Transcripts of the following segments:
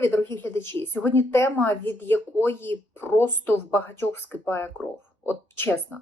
здоров'я, дорогі глядачі. Сьогодні тема, від якої просто в багатьох скипає кров. От чесно,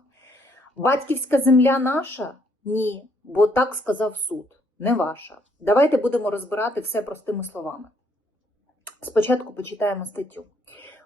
батьківська земля наша? Ні, бо так сказав суд, не ваша. Давайте будемо розбирати все простими словами. Спочатку почитаємо статтю.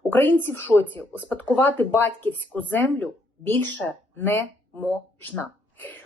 Українці в шоці успадкувати батьківську землю більше не можна.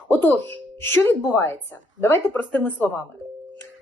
Отож, що відбувається? Давайте простими словами.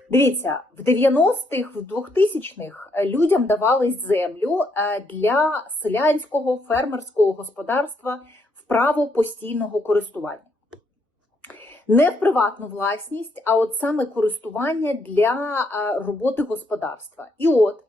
Дивіться, в 90-х, в 2000-х людям давали землю е, для селянського фермерського господарства в право постійного користування. Не в приватну власність, а от саме користування для е, роботи господарства. І от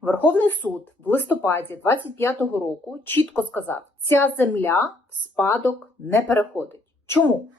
Верховний суд в листопаді 25-го року чітко сказав: ця земля в спадок не переходить. Чому?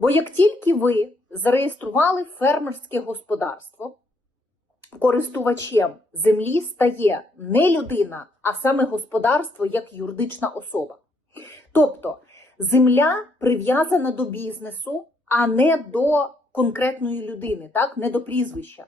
Бо як тільки ви зареєстрували фермерське господарство, користувачем землі стає не людина, а саме господарство як юридична особа. Тобто земля прив'язана до бізнесу, а не до конкретної людини, так? не до прізвища.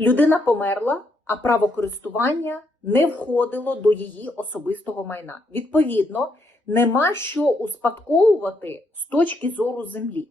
Людина померла, а право користування не входило до її особистого майна. Відповідно, нема що успадковувати з точки зору землі.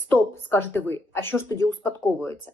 Стоп, скажете ви, а що ж тоді успадковується?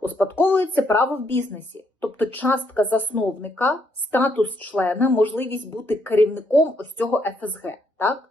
Успадковується право в бізнесі, тобто частка засновника, статус члена, можливість бути керівником ось цього ФСГ. Так?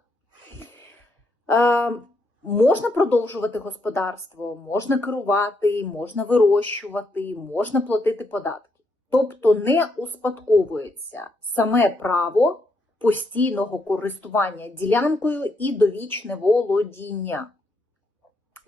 Е, можна продовжувати господарство, можна керувати, можна вирощувати, можна платити податки. Тобто не успадковується саме право постійного користування ділянкою і довічне володіння.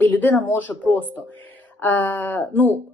І людина може просто е, ну,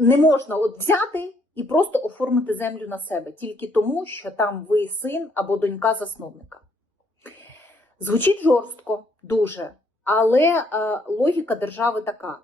не можна от взяти і просто оформити землю на себе тільки тому, що там ви син або донька засновника. Звучить жорстко, дуже, але е, логіка держави така: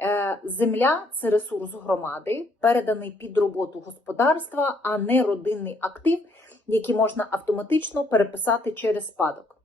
е, земля це ресурс громади, переданий під роботу господарства, а не родинний актив, який можна автоматично переписати через спадок.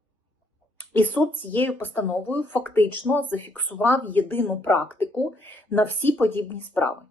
І суд цією постановою фактично зафіксував єдину практику на всі подібні справи.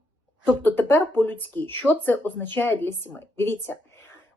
Тобто, тепер по-людськи, що це означає для сімей? Дивіться,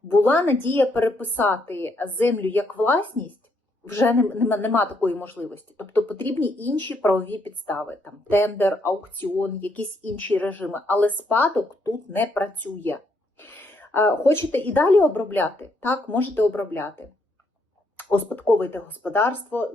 була надія переписати землю як власність, вже нема, нема такої можливості. Тобто потрібні інші правові підстави, там тендер, аукціон, якісь інші режими, але спадок тут не працює. Хочете і далі обробляти? Так, можете обробляти. Успадковуйте господарство,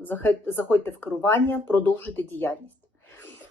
заходьте в керування, продовжуйте діяльність.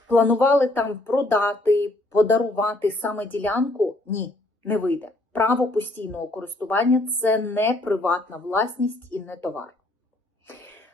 Планували там продати, подарувати саме ділянку? Ні, не вийде. Право постійного користування це не приватна власність і не товар.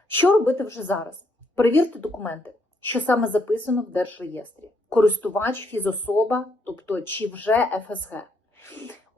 Що робити вже зараз? Перевірте документи, що саме записано в Держреєстрі. Користувач, фізособа, тобто чи вже ФСГ.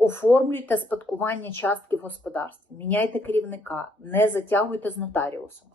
Оформлюйте спадкування частки в господарстві, міняйте керівника, не затягуйте з нотаріусом.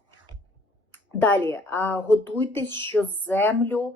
Далі готуйтесь, що землю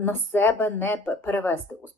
на себе не перевести у.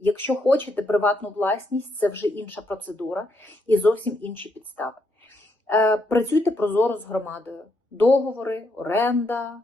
Якщо хочете приватну власність, це вже інша процедура і зовсім інші підстави. Е, працюйте прозоро з громадою. Договори, оренда,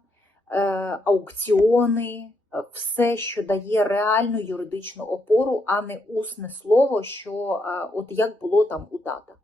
е, аукціони, все, що дає реальну юридичну опору, а не усне слово, що от як було там у тата.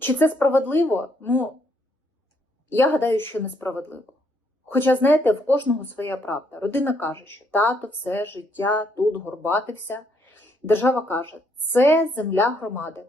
Чи це справедливо? Ну, я гадаю, що несправедливо. Хоча, знаєте, в кожного своя правда. Родина каже, що тато все життя тут горбатився. Держава каже, це земля громади.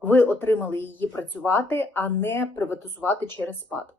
Ви отримали її працювати, а не приватизувати через спадок.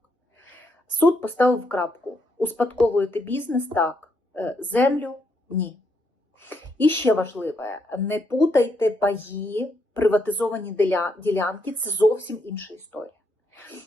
Суд поставив крапку: успадковуєте бізнес так, е, землю ні. І ще важливе: не путайте паї, приватизовані ділянки це зовсім інша історія.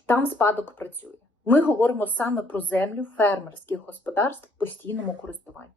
Там спадок працює. Ми говоримо саме про землю фермерських господарств в постійному користуванні.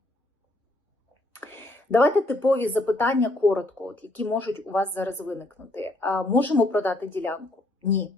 Давайте типові запитання коротко, от, які можуть у вас зараз виникнути. А, Можемо продати ділянку? Ні.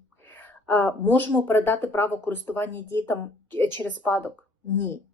Можемо передати право користування дітям через спадок? Ні.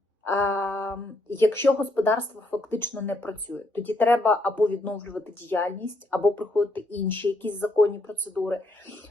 Якщо господарство фактично не працює, тоді треба або відновлювати діяльність, або приходити інші якісь законні процедури,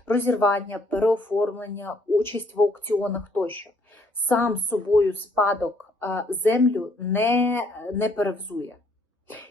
розірвання, переоформлення, участь в аукціонах тощо. Сам собою спадок землю не, не перевзує.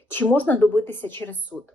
Чи можна добитися через суд?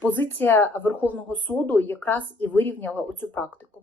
Позиція Верховного суду якраз і вирівняла оцю практику.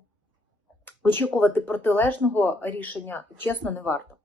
Очікувати протилежного рішення чесно не варто.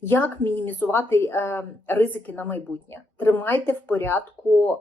Як мінімізувати е, ризики на майбутнє? Тримайте в порядку е,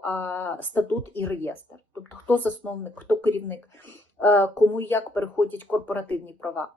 статут і реєстр, тобто хто засновник, хто керівник, е, кому і як переходять корпоративні права.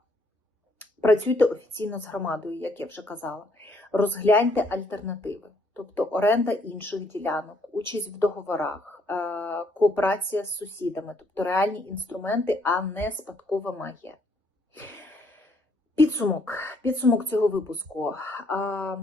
Працюйте офіційно з громадою, як я вже казала. Розгляньте альтернативи, тобто оренда інших ділянок, участь в договорах, кооперація з сусідами, тобто реальні інструменти, а не спадкова магія. Підсумок, підсумок цього випуску. А,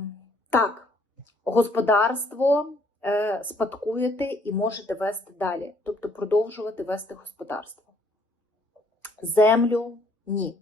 так, господарство е, спадкуєте і можете вести далі, тобто продовжувати вести господарство. Землю ні.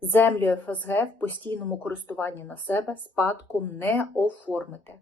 Землю ФСГ в постійному користуванні на себе спадком не оформите.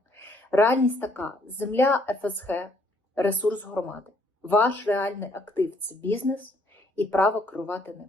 Реальність така: земля ФСГ ресурс громади. Ваш реальний актив це бізнес і право керувати ним.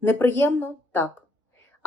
Неприємно так.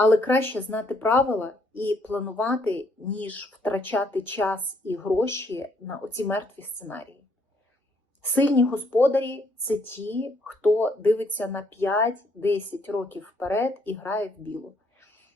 Але краще знати правила і планувати, ніж втрачати час і гроші на оці мертві сценарії. Сильні господарі це ті, хто дивиться на 5-10 років вперед і грає в білу.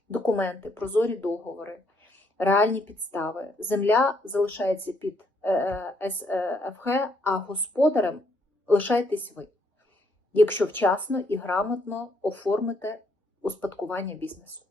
Документи, прозорі договори, реальні підстави. Земля залишається під е, СФГ, а господарем лишаєтесь ви, якщо вчасно і грамотно оформите успадкування бізнесу.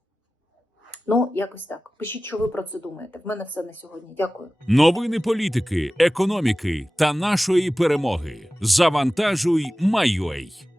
Ну, якось так. Пишіть, що ви про це думаєте. В мене все на сьогодні. Дякую. Новини політики, економіки та нашої перемоги. Завантажуй, Майой.